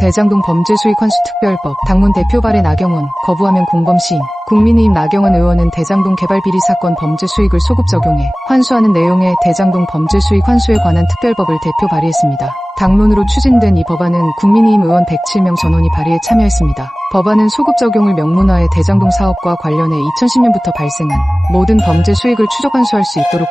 대장동 범죄 수익 환수 특별법 당문 대표 발의 나경원 거부하면 공범 시인 국민의힘 나경원 의원은 대장동 개발 비리 사건 범죄 수익을 소급 적용해 환수하는 내용의 대장동 범죄 수익 환수에 관한 특별법을 대표 발의했습니다. 당론으로 추진된 이 법안은 국민의힘 의원 107명 전원이 발의에 참여했습니다. 법안은 소급 적용을 명문화해 대장동 사업과 관련해 2010년부터 발생한 모든 범죄 수익을 추적 환수할 수 있도록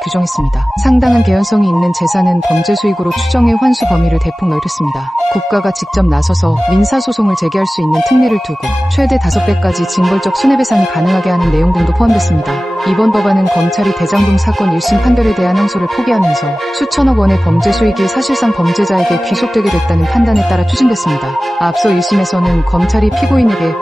규정했습니다. 상당한 개연성이 있는 재산은 범죄 수익으로 추정해 환수 범위를 대폭 넓혔습니다. 국가가 직접 나서서 민사소송을 제기할 수 있는 특례를 두고 최대 5배까지 징벌적 손해배상이 가능하게 하는 내용 등도 포함됐습니다. 이번 법안은 검찰이 대장동 사건 1심 판결에 대한 항소를 포기하면서 수천억 원의 범죄 수익이 사실상 범죄자에게 귀속되게 됐다는 판단에 따라 추진됐습니다. 앞서 1심에서는 검찰이 피고인에게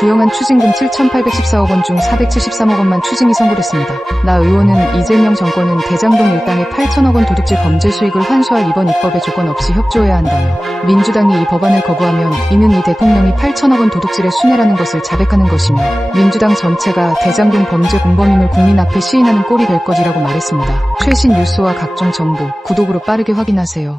구형한 추징금 7,814억 원 중 473억 원만 추징이 선고됐습니다. 나 의원은 이재명 정권은 대장동 일당의 8천억 원 도둑질 범죄 수익을 환수할 이번 입법에 조건 없이 협조해야 한다며 민주당이 이 법안을 거부하면 이는 이 대통령이 8천억 원 도둑질의 순회라는 것을 자백하는 것이며 민주당 전체가 대장동 범죄 공범임을 국민 앞에 시인하는 꼴이 될 것이라고 말했습니다. 최신 뉴스와 각종 정보, 구독으로 빠르게 확인하세요.